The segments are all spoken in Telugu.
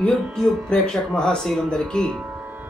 యూట్యూబ్ ప్రేక్షక మహాశైలందరికీ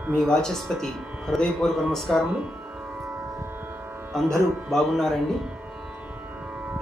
మీ వాచస్పతి హృదయపూర్వక నమస్కారములు. అందరూ బాగున్నారండి?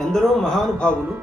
ఎందరో మహానుభావులు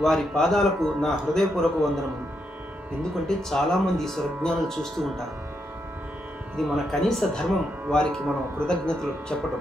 వారి పాదాలకు నా హృదయపూర్వక వందనములు. ఎందుకంటే చాలామంది స్వరజ్ఞానులు చూస్తూ ఉంటారు. ఇది మన కనీస ధర్మం వారికి మనం కృతజ్ఞతలు చెప్పటం.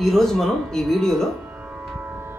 ఈరోజు మనం ఈ వీడియోలో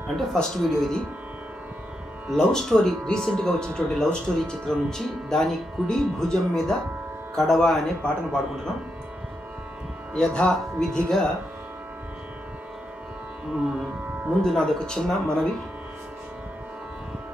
అంటే ఫస్ట్ వీడియో ఇది లవ్ స్టోరీ రీసెంట్గా వచ్చినటువంటి లవ్ స్టోరీ చిత్రం నుంచి దాని కుడి భుజం మీద కడవ అనే పాటను పాడుకుంటున్నాం. యథావిధిగా ముందు నాది ఒక చిన్న మనవి.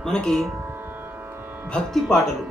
మనకి భక్తి పాటలు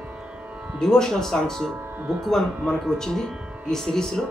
డివోషనల్ సాంగ్స్ బుక్ వన్ మనకి వచ్చింది ఈ సిరీస్లో.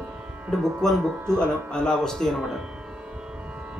అంటే బుక్ వన్ బుక్ టూ అలా అలా వస్తాయి అనమాట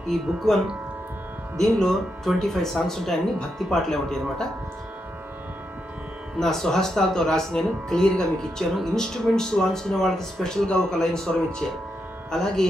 ఈ బుక్ వన్ దీనిలో ట్వంటీ ఫైవ్ సాంగ్స్ ఉంటాయి. అన్ని భక్తి పాటలే ఉంటాయి అనమాట నా స్వహస్తాలతో రాసి నేను క్లియర్గా మీకు ఇచ్చాను. ఇన్స్ట్రుమెంట్స్ వాంచుకునే వాళ్ళకి స్పెషల్గా ఒక లైన్ స్వరం ఇచ్చారు. అలాగే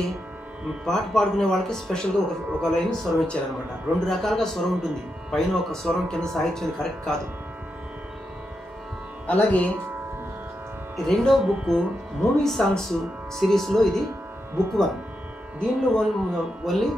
పాట పాడుకునే వాళ్ళకి స్పెషల్గా ఒక ఒక లైన్ స్వరం ఇచ్చారనమాట రెండు రకాలుగా స్వరం ఉంటుంది. పైన ఒక స్వరం కింద సాహిత్యం కరెక్ట్ కాదు. అలాగే రెండవ బుక్ మూవీ సాంగ్స్ సిరీస్లో ఇది బుక్ వన్. దీనిలో ఓన్లీ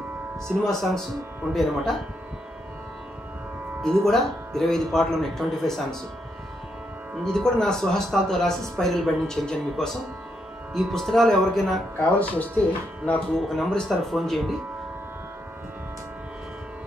సినిమా సాంగ్స్ ఉంటాయి అనమాట ఇవి కూడా ఇరవై ఐదు పాటలు ఉన్నాయి ట్వంటీ ఫైవ్ సాంగ్స్. ఇది కూడా నా స్వహస్తాలతో రాసి స్పైరల్ బండింగ్ చేయించాను మీకోసం. ఈ పుస్తకాలు ఎవరికైనా కావాల్సి వస్తే నాకు ఒక నెంబర్ ఇస్తాను ఫోన్ చేయండి.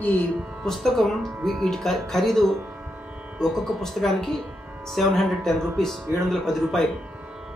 ఈ పుస్తకం వీ- వీటి ఖ- ఖరీదు ఒక్కొక్క పుస్తకానికి సెవెన్ హండ్రెడ్ టెన్ రూపీస్ ఏడు వందల పది రూపాయలు.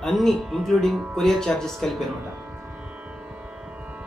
అన్నీ ఇంక్లూడింగ్ కొరియర్ ఛార్జెస్ కలిపి అనమాట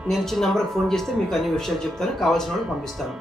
నేను చిన్న నెంబర్కి ఫోన్ చేస్తే మీకు అన్ని విషయాలు చెప్తాను. కావాల్సిన వాళ్ళని పంపిస్తాను.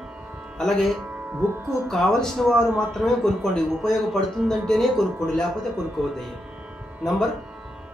అలాగే బుక్ కావలసిన వారు మాత్రమే కొనుక్కోండి. ఉపయోగపడుతుందంటేనే కొనుక్కోండి. లేకపోతే కొనుక్కోవద్దు number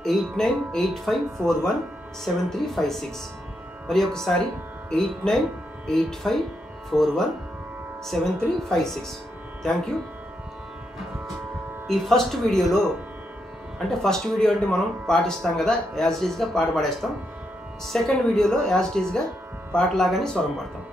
eight nine eight five four one seven three five six. మరి ఒకసారి eight nine eight five four one seven three five six. Thank you. ఈ ఫస్ట్ వీడియోలో అంటే ఫస్ట్ వీడియో అంటే మనం పాటిస్తాం కదా? యాజ్ డీజ్గా పాట పాడేస్తాం. సెకండ్ వీడియోలో యాజ్ డీజ్గా పాటలాగానే స్వరం పాడతాం.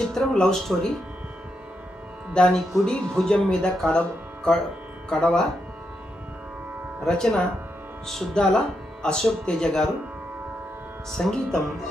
చిత్రం లవ్ స్టోరీ. దాని కుడి భుజం మీద కడవ క- కడవ. రచన శుద్ధాల అశోక్ తేజ గారు. సంగీతం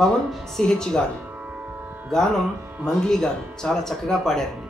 పవన్ సిహెచ్ గారు. గానం మంగ్లీ గారు. చాలా చక్కగా పాడారండి.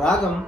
రాగం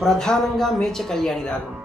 ప్రధానంగా మేచ కళ్యాణి రాగం.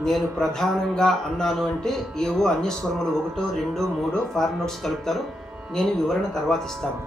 నేను ప్రధానంగా అన్నాను అంటే ఏవో అన్యస్వరములు ఒకటో రెండో మూడో ఫారెన్ నోట్స్ కలుపుతారు. నేను వివరణ తర్వాత ఇస్తాను.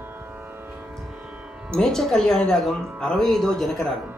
మేచ కళ్యాణి రాగం అరవై ఐదో జనక రాగం.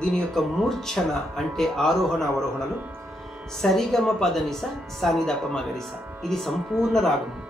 దీని యొక్క మూర్ఛన అంటే ఆరోహణ అవరోహణలు సరిగమ పదనిస సానిదప మగరిస ఇది సంపూర్ణ రాగం.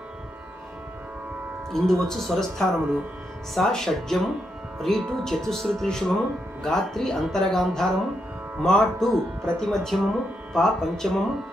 ఇందు వచ్చు స్వరస్థానములు సా షడ్జము రీటు చతుశ్రుతిషుభము గాత్రి అంతరగాంధారము మా టు ప్రతిమధ్యమము పా పంచమము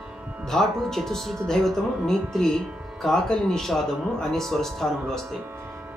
ధాటు చతుశ్రుతి దైవతము నీత్రి కాకలి నిషాదము అనే స్వరస్థానములు వస్తాయి.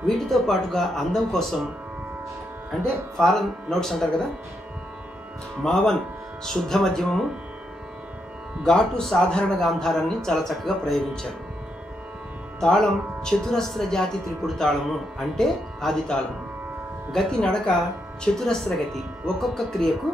వీటితో పాటుగా అందం కోసం అంటే ఫారెన్ నోట్స్ అంటారు కదా? మావన్ శుద్ధ మధ్యమము ఘాటు సాధారణ గాంధారాన్ని చాలా చక్కగా ప్రయోగించారు. తాళం చతురస్ర జాతి త్రిపుడు తాళము అంటే ఆది తాళము. గతి నడక చతురస్ర గతి ఒక్కొక్క క్రియకు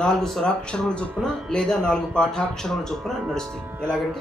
నాలుగు స్వరాక్షరముల చొప్పున లేదా నాలుగు పాఠాక్షరముల చొప్పున నడుస్తాయి. ఎలాగంటే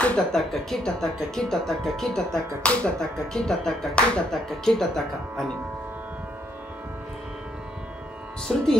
కిట తక్క కిట తక్క కిట తక్క కిట తక్క కిట తక్క కిట తక్క కిట తక్క కిట తక్క అని. శృతి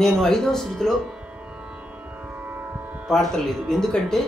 నేను ఐదవ శృతిలో పాడతలేదు. ఎందుకంటే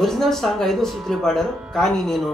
ఒరిజినల్ సాంగ్ ఐదో శృతిలో పాడారు. కానీ నేను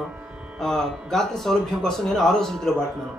గాత్ర సౌలభ్యం కోసం నేను ఆరో శృతిలో పాడుతున్నాను.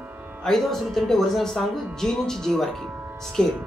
ఐదవ శృతి అంటే ఒరిజినల్ సాంగ్ జీ నుంచి జీ వరకు స్కేల్.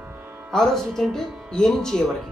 ఆరో శృతి అంటే ఏ నుంచి ఏ వరకు?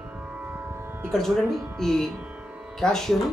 ఇక్కడ చూడండి ఈ క్యాషియోని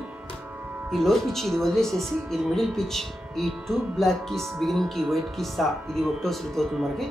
ఈ లో పిచ్ ఇది వదిలేసేసి ఇది మిడిల్ పిచ్ ఈ టూ బ్లాక్ కీస్ బిగినింగ్కి వైట్ కీ సా ఇది ఒకటో శృతి అవుతుంది మనకి.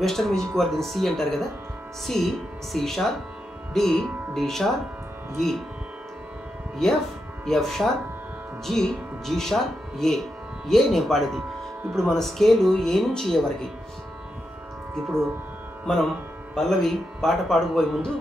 వెస్టర్న్ మ్యూజిక్ వారు దీన్ని సి అంటారు కదా. C C sharp D D sharp E. F F sharp G G sharp A. A నేను పాడేది. ఇప్పుడు మన స్కేలు ఏ నుంచి ఏ వరకు? ఇప్పుడు మనం పల్లవి పాట పాడుకుపోయే ముందు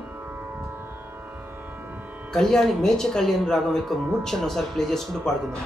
కళ్యాణి మేచ కళ్యాణి రాగం యొక్క మూర్ఛను ఒకసారి ప్లే చేసుకుంటూ పాడుకుందాం.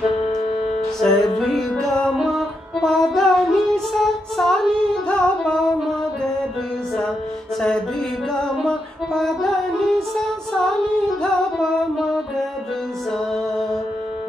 స స ధ రి స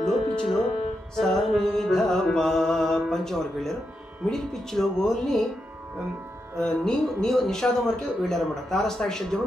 లో పిచ్లో పంచం వరకు వెళ్ళారు. మిడిల్ పిచ్చిలో గోల్ని ఉమ్, ఆ, నీ నీ నిషాదం వరకే వెళ్ళారన్నమాట తారస్థాయి షడ్జం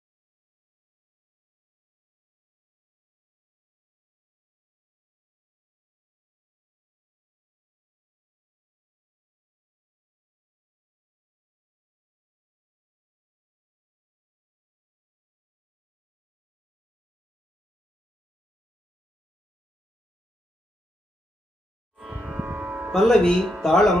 పల్లవి తాళం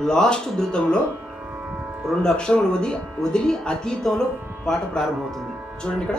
లాస్ట్ ధృతంలో రెండు అక్షరములు వదిలి వదిలి అతీతంలో పాట ప్రారంభమవుతుంది. చూడండి ఇక్కడ.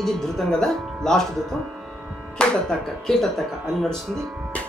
ఇది ధృతం కదా లాస్ట్ ధృతం. కీటతక్క కీటతక్క అని నడుస్తుంది.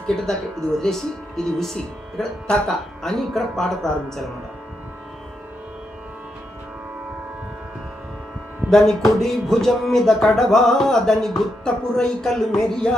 కీటతక్క ఇది వదిలేసి ఇది ఉసి. ఇక్కడ తక అని ఇక్కడ పాట ప్రారంభించాలన్నమాట. దాని కుడి భుజం మీద కడవా దాని గుత్తపురైకలు మెరియా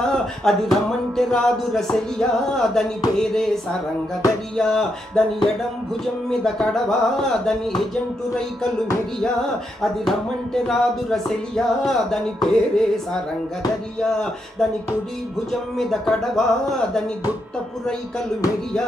అది రమ్మంటే రాదు రసెలియా దాని పేరే సరంగదరియా దాని ఎడం భుజం మీద కడవా దని ఎజంటు రైకలు మెరియా అది రమ్మంటే రాదు రసెలియా దాని పేరే సరంగదరియా దాని కుడి భుజం మీద కడవా దని గుత్తపురైకలు మెరియా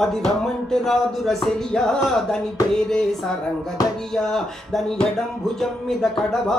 అది రమ్మంటే రాదు రసెలియా దాని పేరే సరంగదరియా దాని ఎడం భుజం మీద కడవా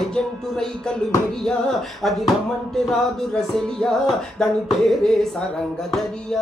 ఎజెంటు రైకలు మెరియా అది రమ్మంటే రాదు రసెలియా దాని పేరే సరంగదరియా.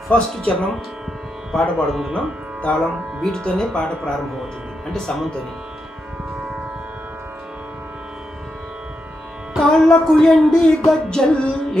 ఫస్ట్ చరణం పాట పాడుకుంటున్నాం. తాళం వీటితోనే పాట ప్రారంభమవుతుంది. అంటే సమంతోనే. కాళ్ళకు ఎండి గజ్జల్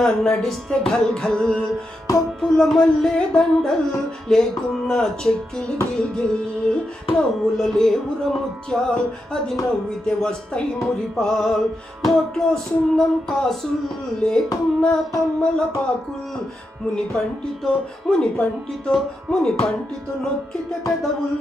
లేకున్నా నడిస్తే ఘల్ ఘల్ కప్పుల మల్లె దండల్ లేకున్నా చెక్కిలి గిల్ గిల్. నవ్వుల లేవుర ముత్యాల్ అది నవ్వితే వస్తాయి మురిపాల్. నోట్లో సున్నం కాసుల్ లేకున్నా తమ్మల పాకుల్. ముని పంటితో ముని పంటితో ముని పంటితో నొక్కితే పెదవుల్.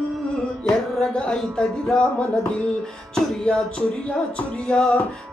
ఎర్రగా అయితది రామనదిల్ చురియా చురియా చురియా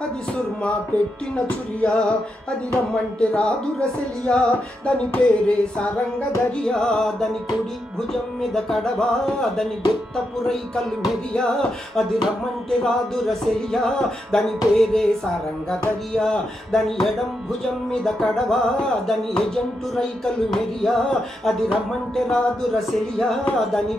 అది సుర్మా పెట్టిన చురియా అది రమ్మంటే రాదు రసెలియా. దాని పేరే సారంగ దరియా దాని కుడి భుజం మీద కడవా. దాని గుత్తపు రైకలు మెరియా అది రమ్మంటే రాదు రసెలియా. దాని పేరే సారంగ దరియా దాని ఎడం భుజం మీద కడవా. దాని ఎజెంటు రైకలు మెరియా అది రమ్మంటే రాదు రసెలియా. దాని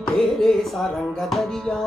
పేరే సారంగ దరియా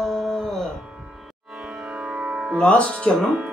లాస్ట్ చరణం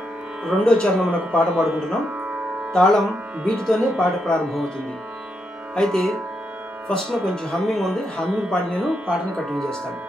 రెండో చరణం మనకు పాట పాడుకుంటున్నాం. తాళం వీటితోనే పాట ప్రారంభమవుతుంది. అయితే ఫస్ట్లో కొంచెం హమ్మింగ్ ఉంది. హమ్మింగ్ పాట నేను పాటని కంటిన్యూ చేస్తాను.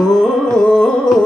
ఓ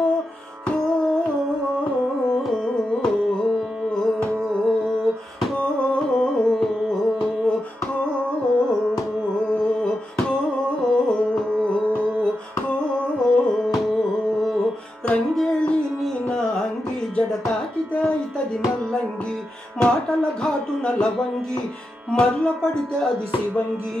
ఘాటున లవంగి మరల పడితే అది శివంగి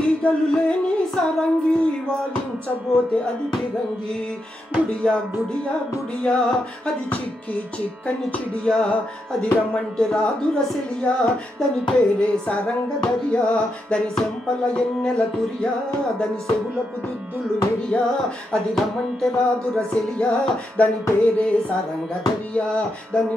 తీగలు లేని సరంగి వాయించబోతే అది ఫిరంగి గుడియా గుడియా గుడియా అది చిక్కి చిక్కని చిడియా. అది రమ్మంటే రాదు రసెలియా దాని పేరే సరంగ దరియా. దాని సెంపల ఎన్నెల కురియా దాని సెవులకు దుద్దులు మెరియా అది రమ్మంటే రాదు రసెలియా దాని పేరే సరంగ దరియా. దాని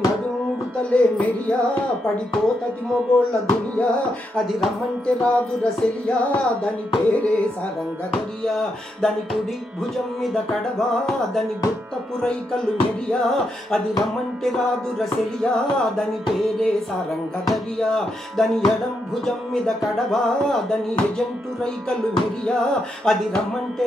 నడుముడుతలే మెరియా పడిపోతది మొగోళ్ళ దునియా. అది రమ్మంటే రాదు రసెలియా దాని పేరే సారంగ దరియా దాని కుడి భుజం మీద కడవా. దాని గుత్త రైకలు మెరియా. అది రమ్మంటే రాదు రసెలియా దాని పేరే సారంగ దరియా దాని ఎడం భుజం మీద కడవా. దాని ఎజంటు రైకలు మెరియా. అది రమ్మంటే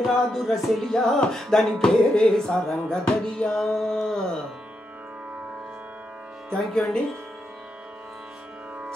రాదు రసెలియా దాని పేరే సారంగ దరియా థ్యాంక్ యూ అండి.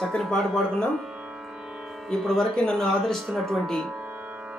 చక్కని పాట పాడుకున్నాం ఇప్పటి వరకే నన్ను ఆదరిస్తున్నటువంటి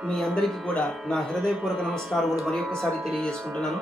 మీ అందరికీ కూడా నా హృదయపూర్వక నమస్కారములు మరి ఒక్కసారి తెలియజేసుకుంటున్నాను.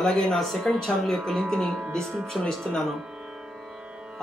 అలాగే నా సెకండ్ ఛానల్ యొక్క లింక్ని డిస్క్రిప్షన్లో ఇస్తున్నాను.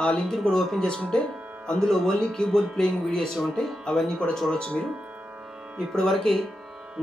ఆ లింక్ని కూడా ఓపెన్ చేసుకుంటే అందులో ఓన్లీ కీబోర్డ్ ప్లేయింగ్ వీడియోస్ ఉంటాయి. అవన్నీ కూడా చూడవచ్చు మీరు. ఇప్పటి వరకే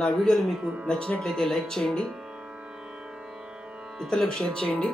నా వీడియోలు మీకు నచ్చినట్లయితే లైక్ చేయండి. ఇతరులకు షేర్ చేయండి.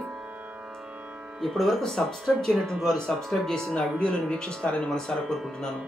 ఇప్పటి వరకు సబ్స్క్రైబ్ చేయనటువంటి వారు సబ్స్క్రైబ్ చేసి నా వీడియోలను వీక్షిస్తారని మనసారా కోరుకుంటున్నాను.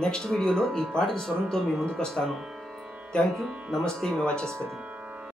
నెక్స్ట్ వీడియోలో ఈ పాటకి స్వరంతో మీ ముందుకు వస్తాను థ్యాంక్ యూ. నమస్తే. మీ వాచస్పతి.